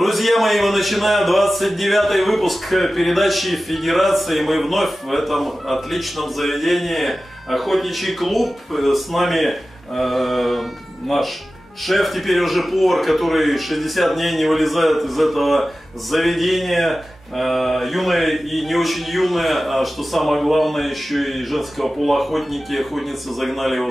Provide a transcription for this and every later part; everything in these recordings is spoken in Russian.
Друзья мои, мы начинаем 29 выпуск передачи Федерации. Мы вновь в этом отличном заведении Охотничий клуб. С нами э, наш шеф, теперь уже повар, который 60 дней не вылезает из этого заведения. Э, юная и не очень юная, а что самое главное, еще и женского пола охотники и охотницы загнали его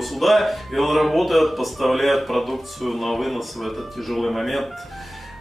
сюда. И он работает, поставляет продукцию на вынос в этот тяжелый момент.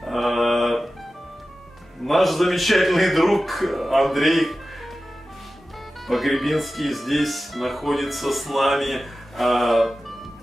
Э, наш замечательный друг Андрей Погребинский здесь находится с нами. Э,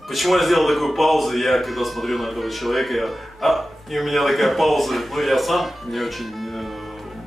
почему я сделал такую паузу? Я когда смотрю на этого человека, я, а, и у меня такая пауза, ну я сам не очень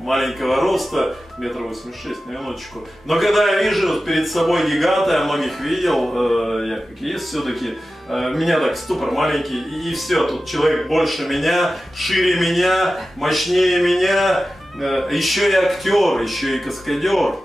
маленького роста, метр восемьдесят шесть, на минуточку. Но когда я вижу перед собой гиганта, я многих видел, э, я как есть все-таки, э, меня так ступор маленький, и, и все, тут человек больше меня, шире меня, мощнее меня, э, еще и актер, еще и каскадер.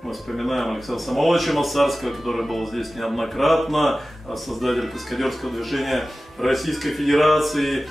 Мы вспоминаем Александра Самоловича Массарского, который был здесь неоднократно, а создатель каскадерского движения Российской Федерации,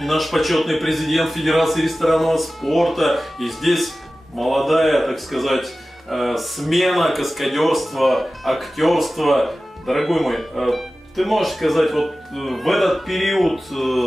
наш почетный президент Федерации ресторанного спорта. И здесь молодая, так сказать, э, смена каскадерства, актерства. Дорогой мой, э, ты можешь сказать, вот э, в этот период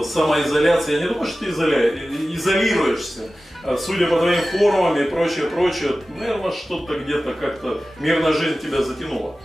самоизоляции, я не думаю, что ты изоля... изолируешься, судя по твоим форумам и прочее, прочее, наверное, что-то где-то как-то мирная жизнь тебя затянула.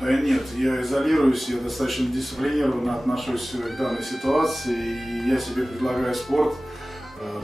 Да нет, я изолируюсь, я достаточно дисциплинированно отношусь к данной ситуации, и я себе предлагаю спорт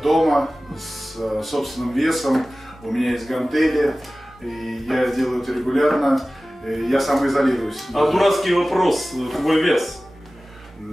дома с собственным весом, у меня есть гантели, и я делаю это регулярно, я самоизолируюсь. А дурацкий вопрос, твой вес?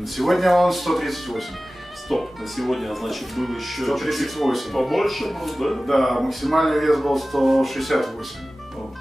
Сегодня он 138. Стоп, на сегодня, значит, был еще 138. побольше был, да? Да, максимальный вес был 168. О,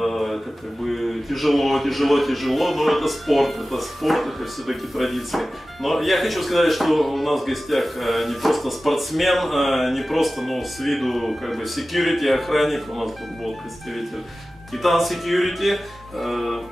Да, это как бы тяжело, тяжело, тяжело, но это спорт, это спорт, это все-таки традиции. Но я хочу сказать, что у нас в гостях э, не просто спортсмен, э, не просто, ну, с виду, как бы, security, охранник, у нас тут был представитель Titan Security, э,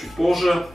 чуть позже.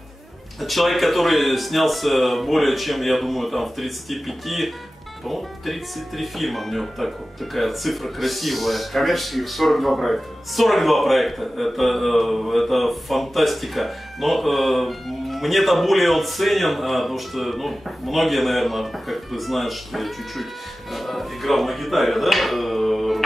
Человек, который снялся более чем, я думаю, там в 35 по-моему, 33 фильма у него так вот такая цифра красивая. Коммерческих 42 проекта. 42 проекта, это, э, это фантастика. Но э, мне-то более он ценен, э, потому что ну, многие, наверное, как бы знают, что я чуть-чуть э, играл на гитаре, да?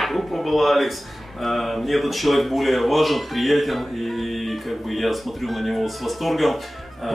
Группа была Алекс. Мне этот человек более важен, приятен, и как бы я смотрю на него с восторгом,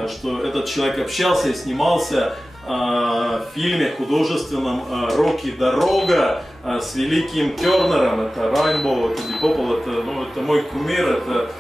что этот человек общался и снимался в фильме художественном «Рокки Дорога» с великим Тернером, это Райнбоу, это Дипопол, это, ну, это мой кумир, это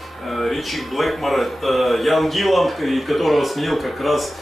Ричи Блэкмор, это Ян Гилланд, и которого сменил как раз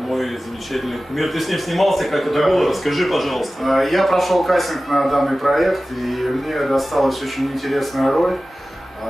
мой замечательный кумир. Ты с ним снимался, как это Да. было? Расскажи, пожалуйста. Я прошел кастинг на данный проект, и мне досталась очень интересная роль.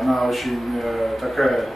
Она очень э, такая,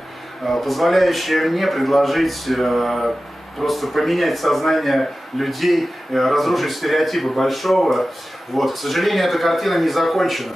э, позволяющая мне предложить э, просто поменять сознание людей, э, разрушить стереотипы большого. Вот. К сожалению, эта картина не закончена.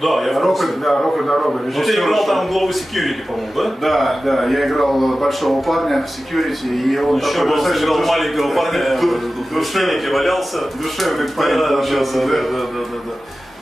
Да, я Рок, да, Рок и дорога. Ну, ты играл там главу security, по-моему, да? Да, да, я играл большого парня в security, и он Еще такой был достаточно сыграл душ- маленького парня, в душевнике валялся. душевный парень да, да. да, да, да, да.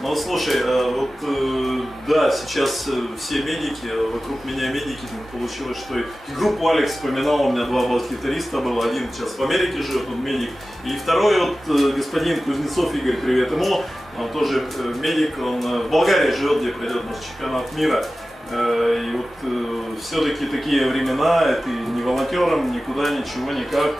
Ну слушай, э, вот э, да, сейчас э, все медики, вокруг меня медики, так получилось, что и группу Алекс вспоминал, у меня два бас-гитариста было, один сейчас в Америке живет, он медик, и второй вот господин Кузнецов Игорь, привет ему, он тоже медик, он в Болгарии живет, где пройдет наш чемпионат мира. И вот все-таки такие времена, ты не волонтером, никуда, ничего, никак.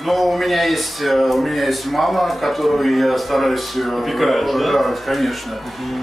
Ну, у меня есть, э, у меня есть мама, которую я стараюсь... э, Опекаешь, да? Да, конечно.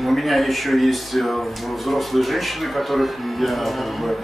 У меня еще есть э, взрослые женщины, которых я, как бы,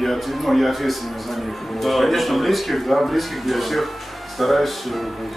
я, ну, я ответственный за них. Вот, Да, конечно, да, близких, да, близких для всех стараюсь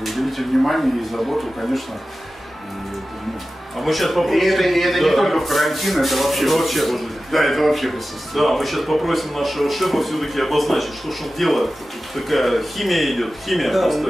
уделить им внимание и заботу, конечно. И, ну, А мы сейчас И попробуем. это, и это не Да. только в карантин, это вообще... Это вообще. Да, это вообще присутствует. Да, мы сейчас попросим нашего шефа все-таки обозначить, что ж он делает. Тут такая химия идет, химия Да, просто.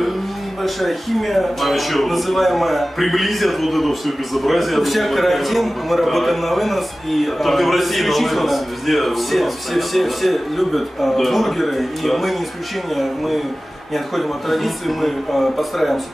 небольшая химия, Нам еще называемая Приблизят вот это все безобразие. Вся карантин, да. мы работаем на вынос и а, Только в России на вынос, везде все, вынос, все, понятно, все, да. все любят а, Да. бургеры, и Да. мы не исключение, мы не отходим от традиции, мы э,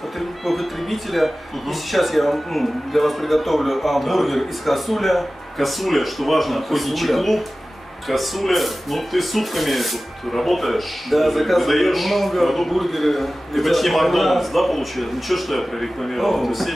потреб- под потребителя. Мгм. И сейчас я вам, ну, для вас приготовлю а, Да. бургер из косуля. Косуля, что важно, охотничий Косуля. клуб. Косуля, ну ты сутками тут работаешь, Да, э, выдаешь много, продукт. бургеры. Ты почти Да, Макдональдс, да, получается? Ничего, что я прорекламировал Ну, эту сеть.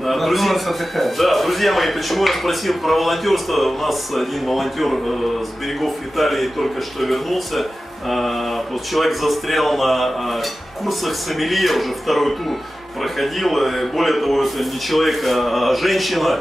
Да, друзья, Макдональдс отдыхает. да, друзья мои, почему я спросил про волонтерство? У нас один волонтер э, с берегов Италии только что вернулся. Э, вот человек застрял на э, курсах сомелье, уже второй тур проходил. Э, Более того, это не человек, а, а женщина.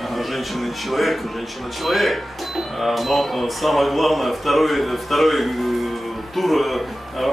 А, Женщина не человек, женщина человек. А, Но э, самое главное, второй, второй э, тур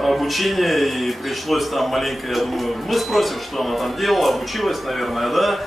обучения и пришлось там маленько, я думаю, мы спросим, что она там делала, обучилась, наверное, да.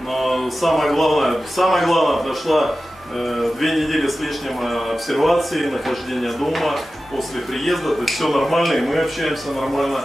Но самое главное, самое главное, прошла две недели с лишним обсервации, нахождения дома после приезда, то есть все нормально, и мы общаемся нормально.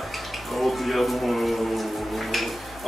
Вот я думаю,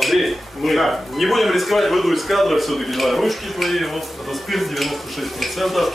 Андрей, мы Да. не будем рисковать, выйду из кадра все-таки, да, ручки твои, вот это спирт 96%.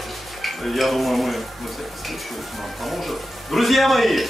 Я думаю, мы на всякий случай нам поможет. Друзья мои,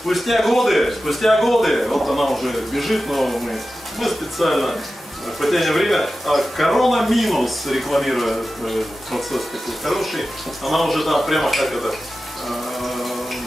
спустя годы, спустя годы, вот она уже бежит, но мы, мы специально э, потянем время. А, Корона минус, рекламируя э, процесс такой хороший, она уже там прямо как это, э,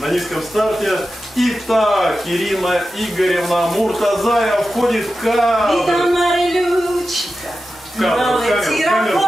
на низком старте. Итак, Ирина Игоревна Муртазаева входит в кадр. Vita Mariluccica, Камеру, dove камеру, tira камеру,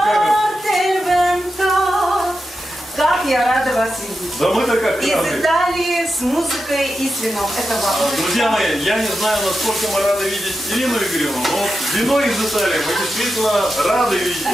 я рада вас видеть. Да мы-то как Из рады. Италии с музыкой и с вином. Это вам. Друзья мои, я не знаю, насколько мы рады видеть Ирину Игоревну, но вот вино из Италии мы действительно рады видеть.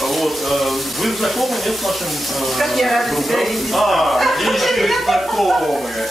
Вот, э, вы знакомы, нет, с нашим... э, Как я рада тебя видеть. А, еще и знакомые.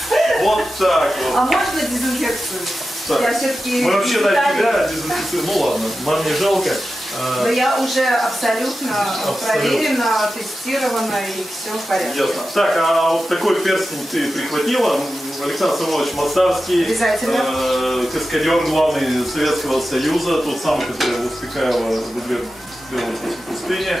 Вот так А вот. можно дезинфекцию? Так, Я все-таки Мы вообще на тебя дезинфицируем. Ну ладно, нам не жалко. Э, Но я уже абсолютно, Абсолютно. проверена, тестирована и все в порядке. Ясно. Так, а вот такой перстень ты прихватила? Александр Самойлович Моцарский, Обязательно. э, каскадер главный Советского Союза, тот самый, который Лустыкаева выиграл в пустыне.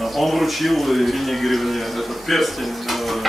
Э, Он вручил Ирине Игоревне этот перстень э,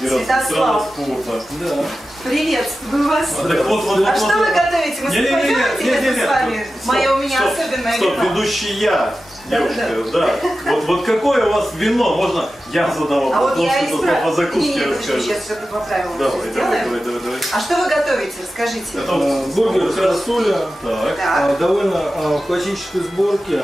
Федерации спорта. Да. Приветствую вас. Так вот, вот, А вот, что вот. вы готовите? Мы Не-не-не, пойдемте не-не-не, это с вами. стоп, Мое у меня стоп, особенное Стоп, вино. ведущий я. Да, Девушка, да. Вот, вот какое у вас вино? Можно я задам вопрос? А вот я Может, тут по закуске Не, не, расскажешь. сейчас все по правилам Давай, давай, давай, давай, давай. А что вы готовите? Расскажите. Это Э, вот Бургер из косуля. Так. Так. А, довольно а, в классической сборке.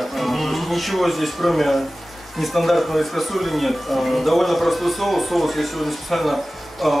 а, есть ничего здесь, кроме нестандартного из косули, нет. А, довольно простой соус. Соус я сегодня специально а,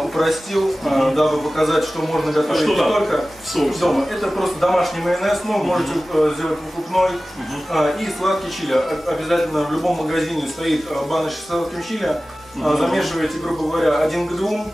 упростил, а, дабы показать, что можно готовить что не там только в соусе? дома. Это просто домашний майонез, но можете э, сделать выкупной. А, и сладкий чили. Обязательно в любом магазине стоит а, баночка с сладким чили. А, Замешиваете, грубо говоря, один к двум,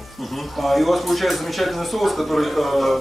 а, и у вас получается замечательный соус, который э,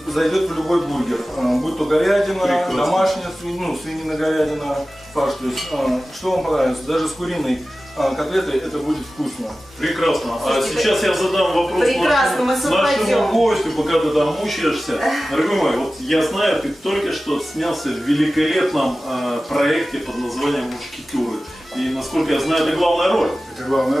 зайдет в любой бургер. А, Будь то говядина, Прекрасно. домашняя свинина, ну, свинина, говядина, фарш. То есть, а, что вам понравится? Даже с куриной а, котлетой это будет вкусно. Прекрасно. А Слушайте, сейчас я задам вопрос Прекрасно, нашему, нашему гостю, пока ты там мучаешься. Дорогой мой, вот я знаю, ты только что снялся в великолепном э, проекте под названием «Мушкетеры». И, насколько я знаю, это главная роль. Это главная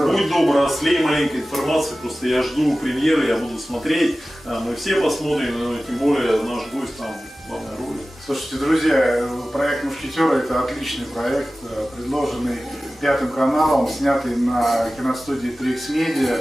роль. Будь добр, слей маленькой информации, просто я жду премьеры, я буду смотреть, а, мы все посмотрим, но тем более наш гость там главной роли. Слушайте, друзья, проект «Мушкетеры» это отличный проект, э, предложенный пятым каналом, снятый на киностудии 3X Media.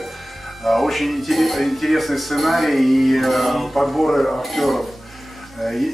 Э, Очень интере- интересный сценарий и э, подборы актеров.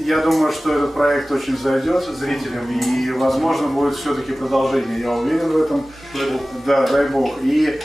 Я думаю, что этот проект очень зайдет зрителям и, возможно, будет все-таки продолжение. Я уверен в этом. Дай бог. Да, дай бог. И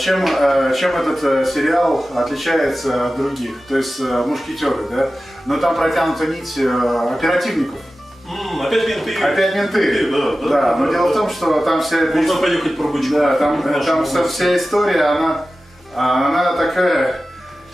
чем, э, чем этот э, сериал отличается от других? То есть э, мушкетеры, да? Но там протянута нить э, оперативников. М, опять менты. Опять менты. Да, да. Да, но дело в том, что там вся Можно понюхать пробочку. да, там, там вся, вся история, она, а, она такая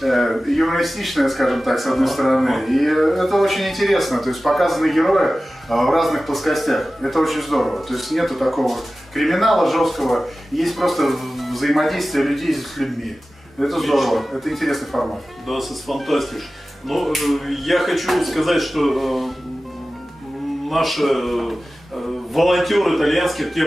э, юмористичная, скажем так, с одной стороны. И э, это очень интересно. То есть показаны герои э, в разных плоскостях. Это очень здорово. То есть нету такого криминала жесткого. Есть просто взаимодействие людей с людьми. Это здорово. Это интересный формат. Да, с фантастиш. Ну, э, я хочу сказать, что э, наши э, волонтеры итальянские, тебе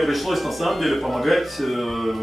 пришлось на самом деле помогать э,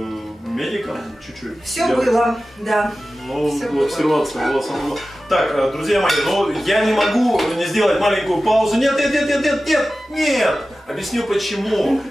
медикам чуть-чуть. Все Я- было, да. Ну, обсервация была самого. Так, э, друзья мои, ну я не могу не сделать маленькую паузу. Нет, нет, нет, нет, нет, нет, нет. Объясню почему.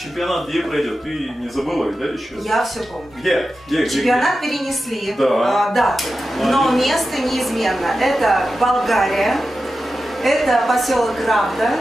Чемпионат где пройдет? Ты не забыла, да, еще? Я все помню. Где? Где? где, Чемпионат перенесли, Да. а, дату, но Молодец. место неизменно. Это Болгария, это поселок Равда,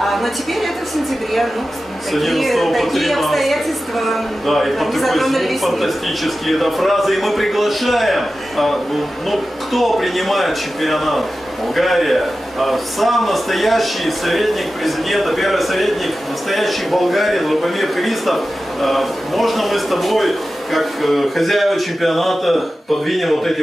а, но теперь это в сентябре. Ну, такие, 11 по такие 13. обстоятельства Да, и там, под не такой звук фантастический эта фраза, и мы приглашаем, а, ну, кто принимает чемпионат? Болгария. А, сам настоящий советник президента, первый советник настоящий Болгарии, Лобомир Христов. А, можно мы с тобой, как э, хозяева чемпионата, подвинем вот эти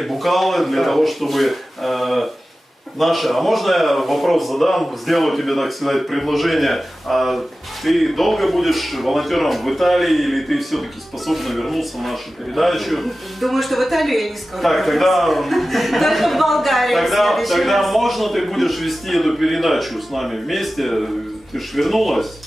букалы для того, чтобы э, Наши, а можно я вопрос задам, сделаю тебе, так сказать, предложение. А ты долго будешь волонтером в Италии или ты все-таки способна вернуться в нашу передачу? Думаю, что в Италию я не скоро. Так, тогда, Только в Болгарию в тогда, тогда можно ты будешь вести эту передачу с нами вместе? Ты ж вернулась?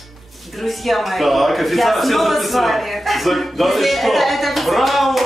Друзья мои, Так, я снова с вами. За- Да Это- это- это- Браво!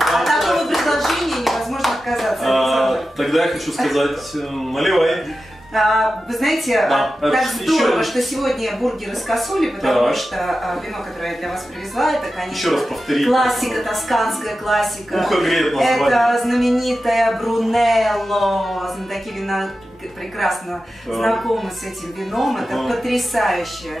От такого предложения невозможно отказаться. А, Тогда я хочу сказать, э, наливай. А, Вы знаете, Да. а, так Еще- здорово, что сегодня бургеры с косули, потому Так. что а, вино, которое я для вас привезла, это, конечно, Еще раз повтори. классика, тосканская классика. Ухо греет название. Это знаменитая Брунелло. Знатоки вина прекрасно Так. знакомы с этим вином. Это Ага. потрясающее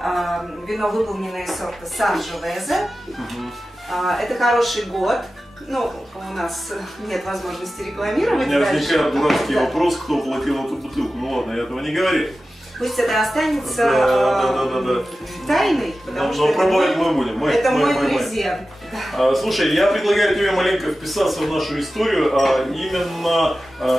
а, вино, выполненное из сорта Санжевезе. Мгм. А, Это хороший год. Ну, у нас нет возможности У рекламировать меня дальше. возникает дурацкий Да. вопрос, кто платил эту бутылку. Ну ладно, я этого не говори. Пусть это останется Да, а, да, да, да, да. тайной, Но, потому но что это пробовать мой- мы будем. Мы, это мы, мой мы, мы. презент. А, Слушай, я предлагаю тебе маленько вписаться в нашу историю, а именно а,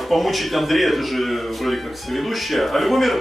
помучить Андрея, ты же вроде как соведущая. А Любомир,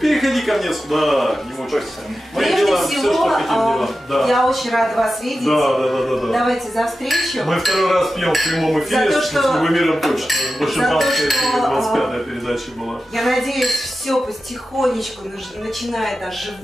переходи ко мне сюда, не мучайся. Мы Прежде делаем всего, все, что хотим а. Да. я очень рада вас видеть. Да, да, да, да, да. Давайте за встречу. Мы второй раз пьем в прямом эфире За то, с что- Любомиром точно. Больше за то, банковская что, 25 передача была. Я надеюсь, все потихонечку начинает оживать,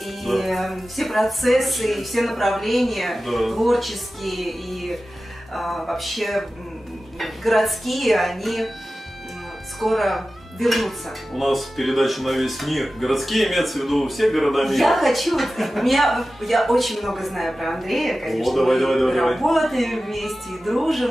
Да, и да. все процессы, и все направления Да. творческие и а, вообще городские, они скоро вернутся. У нас передача на весь мир. Городские имеется в виду все города мира. Я хочу, у меня, я очень много знаю про Андрея, конечно, О, давай, давай, давай, давай. работаем вместе и дружим.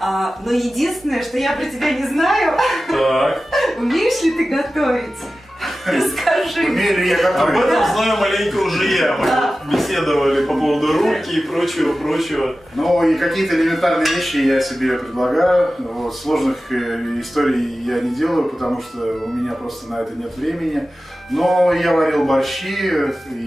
А, но единственное, что я про тебя не знаю, Так. умеешь ли ты готовить? Расскажи. Умею ли я Об готовить? этом знаю маленько уже я. Да. Беседовали по поводу руки и прочего, прочего. Ну и какие-то элементарные вещи я себе предлагаю. Вот, сложных э, историй я не делаю, потому что у меня просто на это нет времени. Но я варил борщи,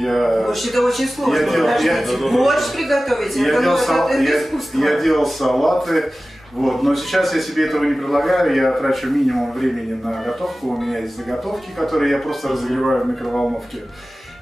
я, Борщ это очень сложно. Я делал- я- Борщ приготовить, я, это, делал, это- сал- это я- искусство. я делал салаты. Вот. Но сейчас я себе этого не предлагаю, я трачу минимум времени на готовку. У меня есть заготовки, которые я просто разогреваю в микроволновке.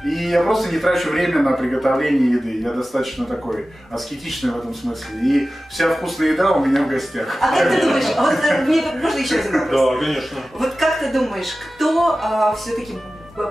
И я просто не трачу время на приготовление еды. Я достаточно такой аскетичный в этом смысле. И вся вкусная еда у меня в гостях. А как ты думаешь, вот, э, мне можно еще один вопрос? Да, конечно. Вот как ты думаешь, кто все-таки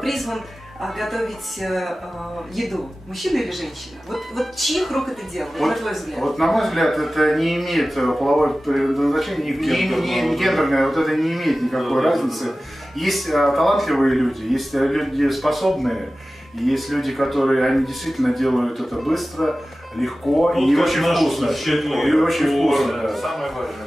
призван а, готовить э, э, еду, мужчина или женщина? Вот, вот чьих рук это дело, на Вот, твой взгляд? вот, на мой взгляд, это не имеет половое предназначение, не, не- не- да. гендерное, вот это не имеет никакой Да, да, разницы. да, Есть э, талантливые люди, есть люди способные, и есть люди, которые они действительно делают это быстро, легко Вот и очень вкусно. замечательный И очень вкусно. да. Самое важное.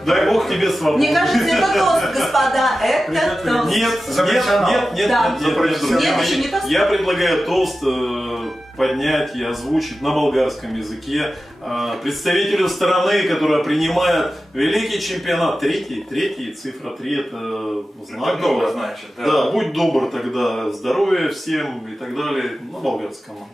Дай бог тебе свободы. Мне кажется, это тост, господа, это тост. Нет, За нет, профессионала. нет, нет, Да. нет, За нет, нет, профессионала. друзья Нет, мои. еще не тост? Я предлагаю тост э, поднять и озвучить на болгарском языке э, представителю страны, которая принимает великий чемпионат. Третий, третий, цифра три, это Это знаково. много значит, да. Да, будь добр тогда, здоровья всем и так далее, на болгарском.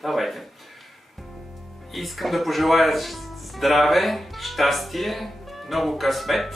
Давайте. Искам да пожелая здраве, щастие, много късмет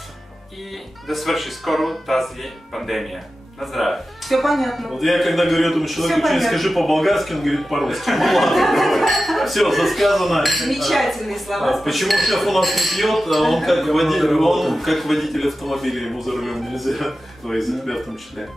и да свърши скоро тази пандемия. На здраве! Все понятно. Вот я когда говорю этому человеку, что скажи по-болгарски, он говорит по-русски. Ну ладно. Все, засказано. Замечательные А слова. Почему шеф у нас не пьет, а он как водитель, он как водитель автомобиля, ему за рулем нельзя, твои за тебя в том числе.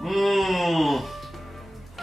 Ммм,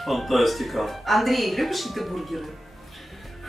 фантастика. Андрей, любишь ли ты бургеры?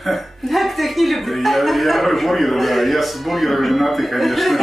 Да, кто их не любит. Я, я бургеры, да, я с бургерами на ты, конечно.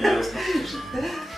Ясно.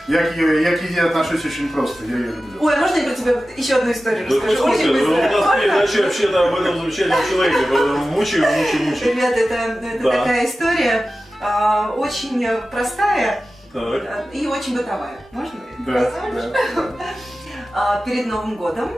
Я, к- я к еде отношусь очень просто, я ее люблю. Ой, а можно я про тебя еще одну историю Да, расскажу? слушай, Очень ну, у нас передача вообще-то об этом замечательном человеке, поэтому мучаю, мучаю, мучаю. Ребята, это, это Да. такая история, а, очень э, простая Так. а, и очень бытовая. Можно? Да, Позволишь? да. А, Перед Новым годом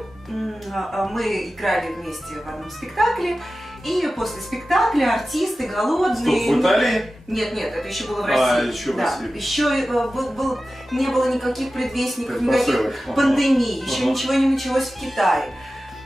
а, мы играли вместе в одном спектакле, и после спектакля артисты Стоп, голодные. в Италии? Нет, нет, это еще было в А, России. еще в да. России. Еще э, был, был- не было никаких предвестников, никаких пандемий, еще ничего не началось в Китае.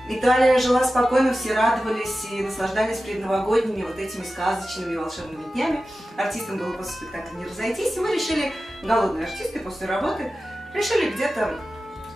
Италия жила спокойно, все радовались и наслаждались предновогодними вот этими сказочными волшебными днями. Артистам было после спектакля не разойтись, и мы решили, голодные артисты после работы, решили где-то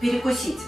перекусить.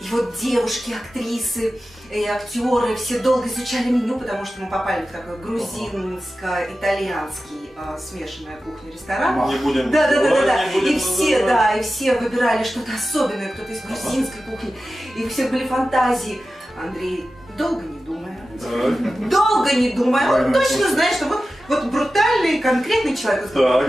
И вот девушки, актрисы и актеры все долго изучали меню, потому что мы попали в такой грузинско-итальянский а, смешанная кухня-ресторан. Не будем Да, да, да, да, да. И все, да, и все выбирали что-то особенное, кто-то из грузинской кухни. И у всех были фантазии. Андрей, долго не думая, Так. долго не думая, он Правильно, точно знает, что вот, вот брутальный, конкретный человек. Он сказал, Так.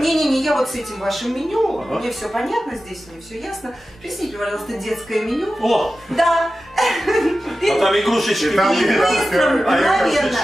Не-не-не, я вот с этим вашим меню, Ага. мне все понятно, здесь мне все ясно. Присните, пожалуйста, детское меню. О, Да. а там игрушечки. И там И где- быстро, А я мгновенно.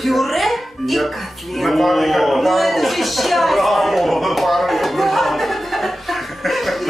Пюре и котлеты. Ну это же счастье.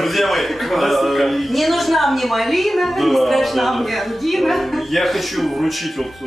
Друзья мои, э, Не нужна мне малина, не страшна мне ангина. Я хочу вручить вот э,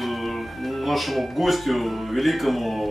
нашему гостю, великому,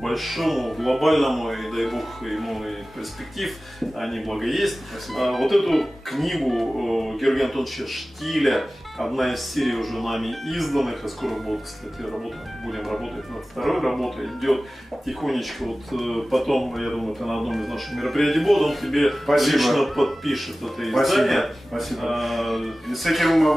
большому, глобальному, и дай бог ему и перспектив, они благо есть, Спасибо. а, вот эту книгу э, Георгия Антоновича Штиля, одна из серий уже нами изданных, а скоро будет, кстати, работать, будем работать над второй работой, идет тихонечко, вот э, потом, я думаю, это на одном из наших мероприятий будет, он тебе Спасибо. лично подпишет это Спасибо. издание. Спасибо. А, с этим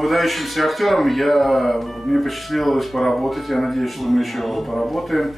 выдающимся актером я, мне посчастливилось поработать, я надеюсь, что мы еще поработаем.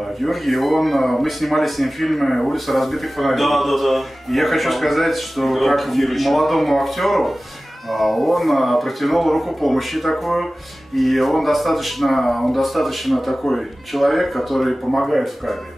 А, Георгий, он, а, мы снимали с ним фильмы «Улица разбитых фонарей». Да, да, да. И я хочу сказать, что как молодому актеру а, он протянул руку помощи такую, и он достаточно, он достаточно такой человек, который помогает в кадре.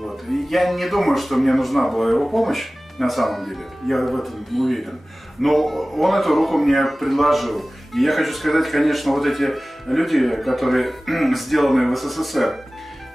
Вот. И я не думаю, что мне нужна была его помощь, на самом деле, я в этом не уверен. Но он эту руку мне предложил. И я хочу сказать, конечно, вот эти люди, которые сделаны в СССР,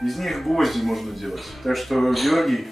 из них гвозди можно делать. Так что, Георгий,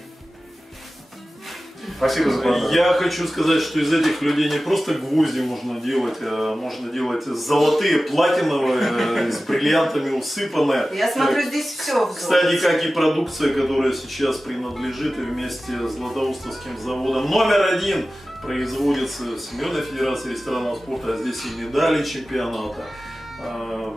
спасибо за подарок. Я хочу сказать, что из этих людей не просто гвозди можно делать, а можно делать золотые, платиновые, э, с бриллиантами усыпанные. Я смотрю, здесь все в Кстати, как и продукция, которая сейчас принадлежит и вместе с Златоустовским заводом номер один производится Всемирной Федерации ресторанного спорта, а здесь и медали чемпионата.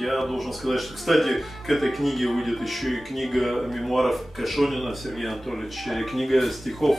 Я должен сказать, что, кстати, к этой книге выйдет еще и книга мемуаров Кашонина Сергея Анатольевича, и книга стихов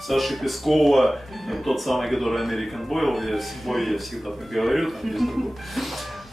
Саши Пескова, тот самый, который American Boy, я, Boy, я всегда так говорю, там есть другой.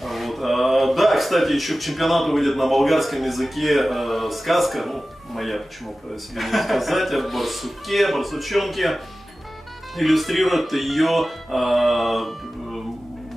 А Вот. а, да, кстати, еще к чемпионату выйдет на болгарском языке э, сказка, ну, моя, почему про себя не сказать, о барсуке, барсучонке. Иллюстрирует ее э,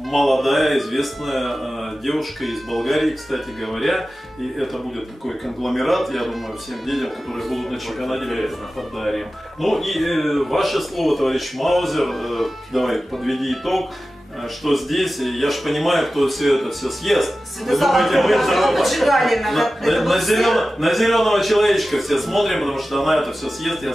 молодая, известная э, девушка из Болгарии, кстати говоря. И это будет такой конгломерат, я думаю, всем детям, которые будут на чемпионате, мы подарим. Ну и э, ваше слово, товарищ Маузер, э, давай, подведи итог. э, Что здесь, я же понимаю, кто все это все съест. Вы думаете, мы на, на- на был зелено- на зеленого человечка все смотрим, потому что она это все съест, я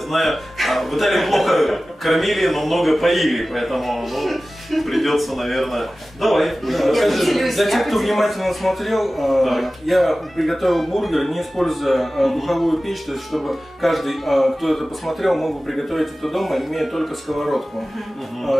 знаю. А в Италии плохо кормили, но много поили, поэтому ну, придется, наверное. Давай. Для тех, кто внимательно смотрел, э, я приготовил бургер, не используя э, духовую печь, то есть чтобы каждый, э, кто это посмотрел, мог бы приготовить это дома, имея только сковородку.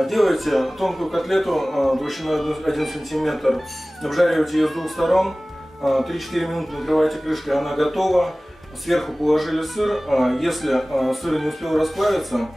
Делайте тонкую котлету толщиной 1 см, обжаривайте ее с двух сторон, э, 3-4 минуты накрывайте крышкой, она готова. Сверху положили сыр. Если сыр не успел расплавиться,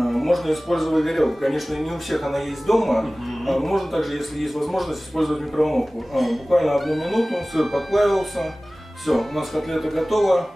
можно использовать горелку. Конечно, не у всех она есть дома. А, Можно также, если есть возможность, использовать микроволновку. А, Буквально одну минуту, сыр подплавился. Все, у нас котлета готова.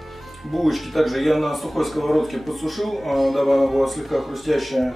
Булочки также я на сухой сковородке подсушил, а, дабы она была слегка хрустящая.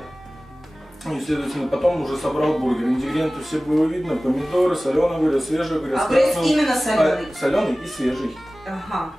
И, следовательно, потом уже собрал бургер. Ингредиенты все было видно. Помидоры, соленый огурец, свежий огурец. Огурец красный. именно соленый. А, соленый и свежий. Ага.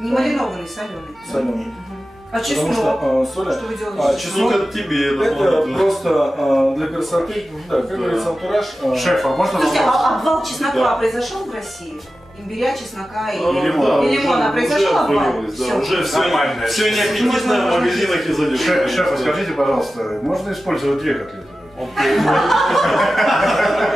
Не маринованный, соленый. Соленый. Мгм. А Потому чеснок? что а, соля... Что вы делаете? А, чеснок- Ну, это тебе Это просто а, для красоты, да, как Да. говорится, антураж. а, Шеф, а можно Слушайте, вопрос? а обвал чеснока Да. произошел в России? Имбиря, чеснока и... А, лимон. да, И лимона уже- произошел уже обвал? да, Всё. Уже все, Нормально. все неаппетитное в магазинах и задержано. Шеф, шеф, а скажите, пожалуйста, можно использовать две котлеты?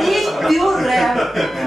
И пюре.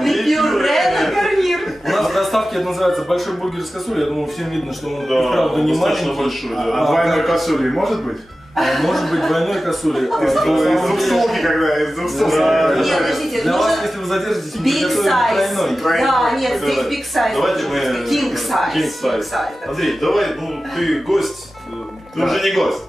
И пюре на гарнир. У нас в доставке это называется большой бургер с косулей. Я думаю, всем видно, что он, Да, правда, не достаточно маленький. большой, А, да. а двойной косулей может быть? А может быть двойной косули. А, Из на самом деле, двухстолки, когда из двухстолки. Да. Нет, подождите, Для вас, если вы задержитесь, мы big приготовим size. тройной. Да, нет, здесь big size. Давайте мы... King size. King size. да. Андрей, давай, ну ты гость, э, ты Да. уже не гость.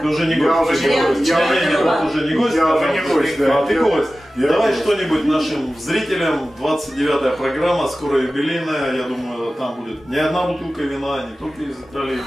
Ты уже не Я гость. Я уже не, гость. вот уже не гость. Я а уже не гость, да. А ты Я- гость. Я Давай что-нибудь нашим зрителям. 29-я программа, скоро юбилейная. Я думаю, там будет не одна бутылка вина, не только из Италии.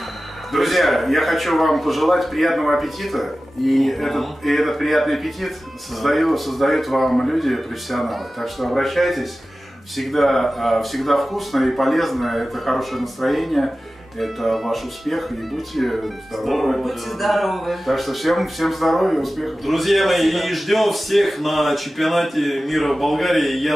Друзья, я хочу вам пожелать приятного аппетита. И, этот, и этот приятный аппетит создаю, создают вам люди, профессионалы. Так что обращайтесь. Всегда, а, всегда вкусно и полезно. Это хорошее настроение. Это ваш успех. И будьте здоровы. Будьте здоровы. Так что всем, всем здоровья, успехов. Друзья мои, и ждем всех на чемпионате мира в Болгарии. Я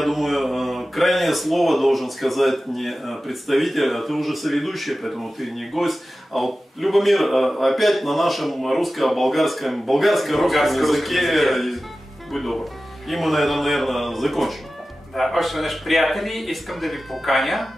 думаю, э, крайнее слово должен сказать не э, представитель, а ты уже соведущий, поэтому ты не гость. А вот Любомир э, опять на нашем русско-болгарском, болгарско-русском языке. языке. Будь добр. И мы на этом, наверное, закончим. Да, още веднъж, приятели, искам да ви поканя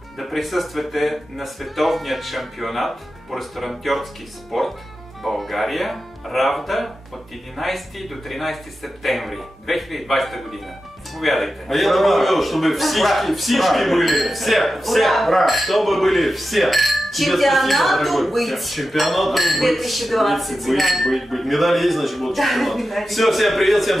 да присъствате на световният шампионат по ресторантьорски спорт България, Равда от 11 до 13 септември 2020 година. Заповядайте. А я добавлю, чтобы всишки, всишки были, все, все, Ура! Чтобы были все. Чемпионату быть. Чемпионату быть. 2020, Быть, да. быть, быть. Медаль есть, значит, будет Да, чемпионат. Все, всем привет, всем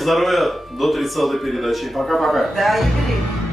здоровья. До 30 передачи. Пока-пока. Да, юбилей.